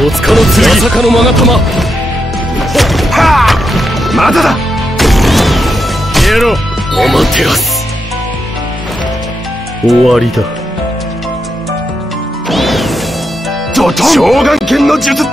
戸塚の剣まさかの勾玉はあまだだ消えろおまてらす終わりだドトン召喚剣の術終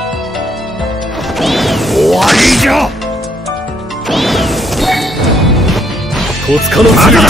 わりじゃ戸塚の剣まだだ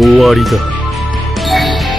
終わりだ。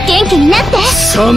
元気になって。佐野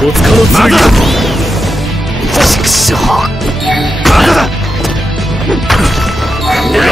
戸塚の剣まだ。だまだだ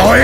おい。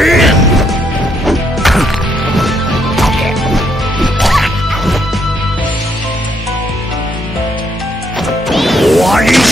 終わり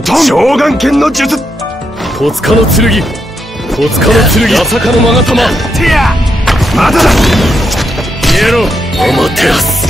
ドトン召喚剣の術。戸塚の剣。戸塚の剣。まさかの勾玉。てやまだだ。消えろ。おまてらす。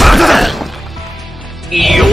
まだだ。よ